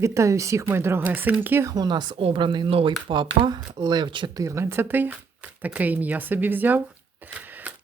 Вітаю всіх, мої дорогесенькі. У нас обраний новий папа Лев 14. Таке ім'я собі взяв.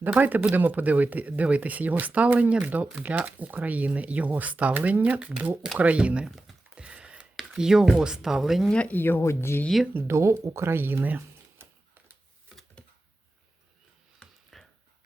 Давайте будемо подивити, дивитися його ставлення до, для України. Його ставлення до України. Його ставлення і його дії до України.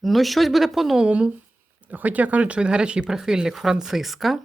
Ну, щось буде по-новому. Хоча кажуть, що він гарячий прихильник Франциска.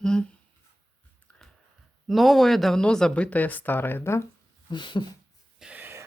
Мгм. Новое давно забытое старое, да?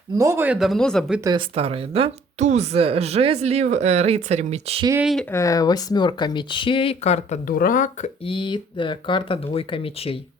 Новое давно забытое старое, да? Туз жезлів, е, рицарь мечей, е, восьмерка мечей, карта дурак і карта двойка мечей.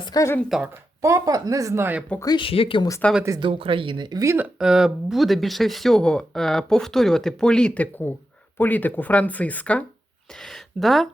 Скажем так, папа не знає поки що, як йому ставитись до України. Він е, буде більше всього е, повторювати політику, політику Франциска. Да?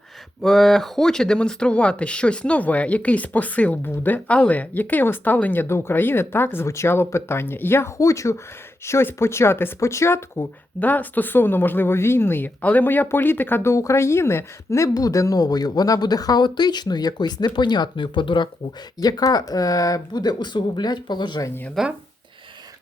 Е, хоче демонструвати щось нове, якийсь посил буде, але яке його ставлення до України так звучало питання. Я хочу щось почати спочатку, да, стосовно, можливо, війни, але моя політика до України не буде новою, вона буде хаотичною, якоюсь непонятною по дураку, яка е, буде усугубляти положення. Да?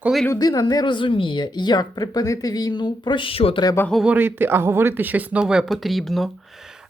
Коли людина не розуміє, як припинити війну, про що треба говорити, а говорити щось нове потрібно.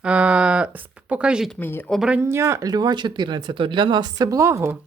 Е, покажіть мені, обрання Льва 14 для нас це благо.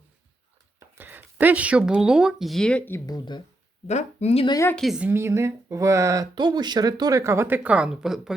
Те, що було, є і буде. Да? Ні на які зміни в тому, що риторика Ватикану по,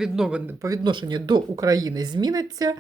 відношенню до України зміниться,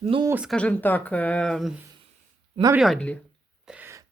ну, скажімо так, е, навряд ли.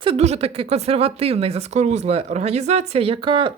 Це дуже таки консервативна і заскорузла організація, яка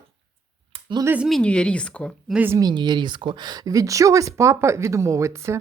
ну, не змінює різко. Не змінює різко. Від чогось папа відмовиться,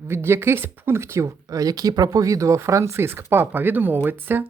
від якихось пунктів, е, які проповідував Франциск, папа відмовиться.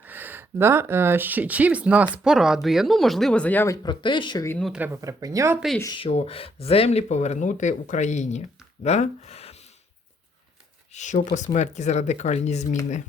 Да? е, Чимсь нас порадує. Ну, можливо, заявить про те, що війну треба припиняти і що землі повернути Україні. Да? Що по смерті за радикальні зміни.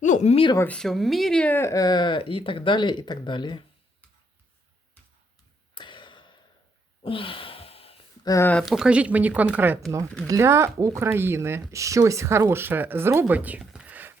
Ну, мир во всем мире э, и так далее, и так далее. Е, покажіть мені конкретно для України щось хороше зробить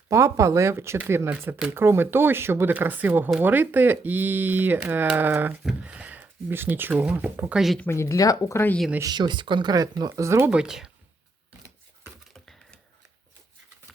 папа Лев 14. Кроме того, що буде красиво говорити і е, більш нічого. Покажіть мені для України щось конкретно зробить.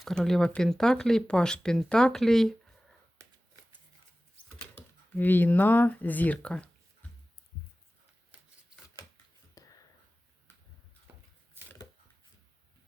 Королева Пентаклей, Паш Пентаклей, Війна, зірка.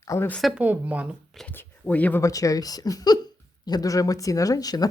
Але все по обману. Блять. Ой, я вибачаюсь. Я дуже емоційна жінка.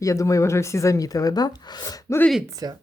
Я думаю, ви вже всі замітили, да? Ну, дивіться,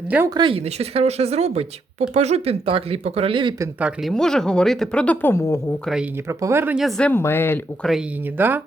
для України щось хороше зробить. По пажу Пентаклі, по королеві Пентаклі може говорити про допомогу Україні, про повернення земель Україні, да?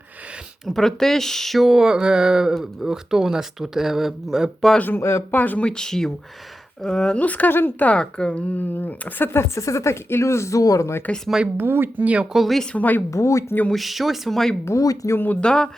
про те, що е, хто у нас тут? Е, е, паж, е, паж мечів. Е, Ну, скажімо так, все це, все це так ілюзорно, якесь майбутнє, колись в майбутньому, щось в майбутньому, да?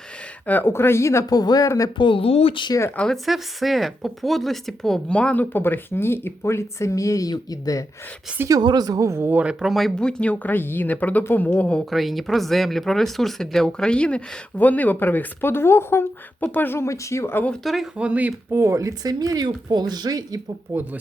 Е, Україна поверне, получе, але це все по подлості, по обману, по брехні і по ліцемірію іде. Всі його розговори про майбутнє України, про допомогу Україні, про землі, про ресурси для України, вони, во-первых, з подвохом по пажу мечів, а во-вторых, вони по ліцемірію, по лжи і по подлості.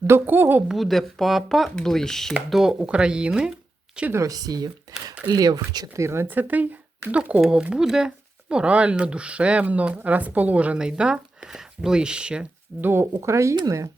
До кого буде папа ближчий? До України чи до Росії? Лев 14 до кого буде морально, душевно розположений, да? ближче до України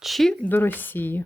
чи до Росії?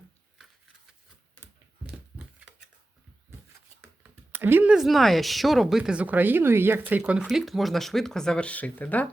Він не знає, що робити з Україною і як цей конфлікт можна швидко завершити. Да?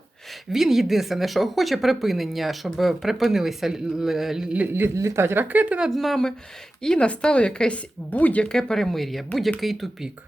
Він єдине, що хоче припинення, щоб припинилися літати ракети над нами, і настало якесь будь-яке перемир'я, будь-який тупік.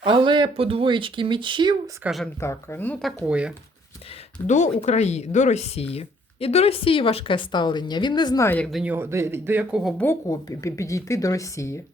Але по двоєчки мечів, скажімо так, ну такое, до, Украї... до Росії. І до Росії важке ставлення. Він не знає, як до, нього, до, до якого боку пі- пі- підійти до Росії.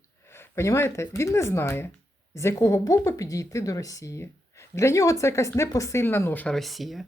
Понімаєте? Він не знає, з якого боку підійти до Росії. Для нього це якась непосильна ноша Росія.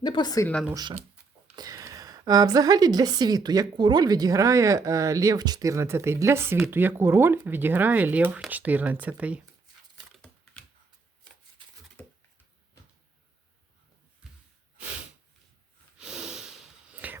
Непосильна ноша. Взагалі для світу, яку роль відіграє е, Лев 14? Для світу, яку роль відіграє Лев 14?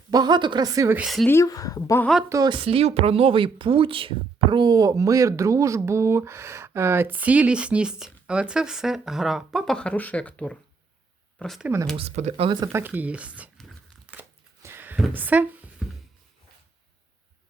Багато красивих слів, багато слів про новий путь, про мир, дружбу, е, цілісність. Але це все гра. Папа хороший актор. Прости мене, Господи, але це так і є. Все.